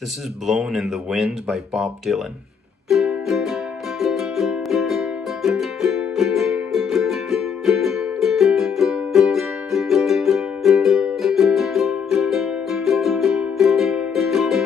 This is Blowin' in the Wind by Bob Dylan.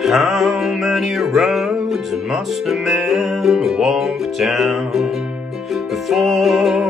How many roads must a man walk down before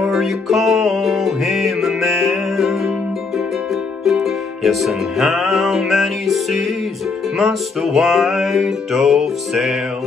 Yes, and how many seas must a white dove sail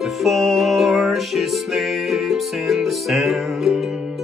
before she sleeps in the sand?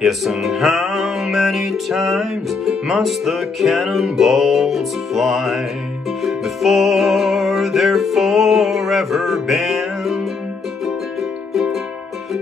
Yes, and how many times must the cannonballs fly before they're forever banned?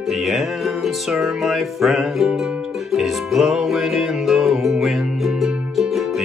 The answer, my friend, is blowing in the.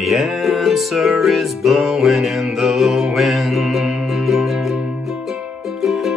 The answer is blowing in the wind.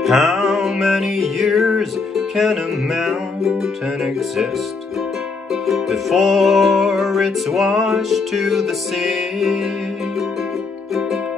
How many years can a mountain exist before it's washed to the sea?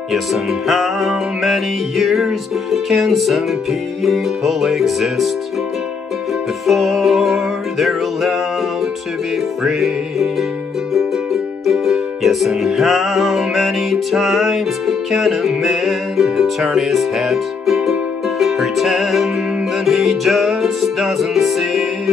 Yes, and how many years can some people exist before they're allowed to be free? Yes, and how many times can a man turn his head, pretend that he just doesn't see?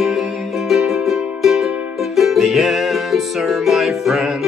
The answer, my friend,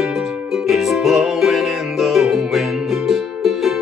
is blowing in the wind.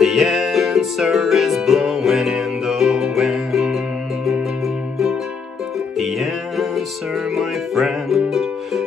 The answer is blowing in the wind. The answer, my friend,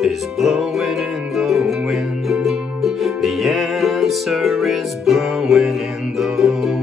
is blowing in the wind answer is blowing in the